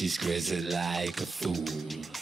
She's crazy like a fool.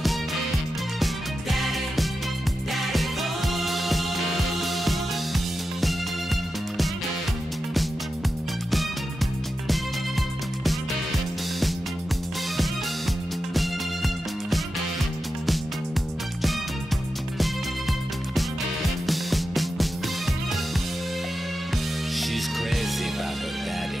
She's crazy about her daddy.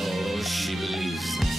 Oh, she believes